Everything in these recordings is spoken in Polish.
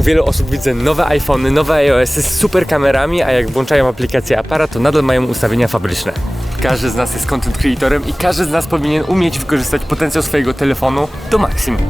U wielu osób widzę nowe iPhony, nowe iOSy z super kamerami, a jak włączają aplikację aparat, to nadal mają ustawienia fabryczne. Każdy z nas jest content creatorem i każdy z nas powinien umieć wykorzystać potencjał swojego telefonu do maksimum.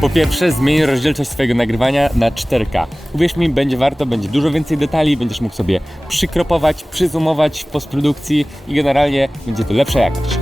Po pierwsze, zmień rozdzielczość swojego nagrywania na 4K. Uwierz mi, będzie warto, będzie dużo więcej detali, będziesz mógł sobie przykropować, przyzumować w postprodukcji i generalnie będzie to lepsza jakość.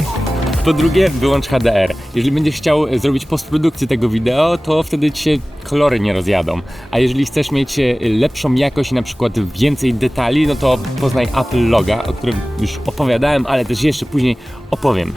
Po drugie, wyłącz HDR. Jeżeli będziesz chciał e, zrobić postprodukcję tego wideo, to wtedy ci się kolory nie rozjadą. A jeżeli chcesz mieć e, lepszą jakość i na przykład więcej detali, no to poznaj Apple Loga, o którym już opowiadałem, ale też jeszcze później opowiem.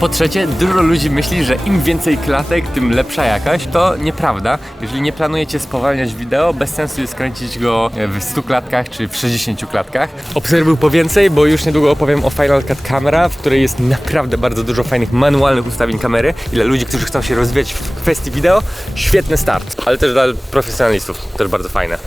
Po trzecie, dużo ludzi myśli, że im więcej klatek, tym lepsza jakość. To nieprawda. Jeżeli nie planujecie spowalniać wideo, bez sensu jest kręcić go w 100 klatkach czy w 60 klatkach. Obserwuj po więcej, bo już niedługo opowiem o Final Cut Camera, w której jest naprawdę bardzo dużo fajnych manualnych ustawień kamery. I Dla ludzi, którzy chcą się rozwijać w kwestii wideo, świetny start. Ale też dla profesjonalistów, też bardzo fajne.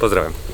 Pozdrawiam.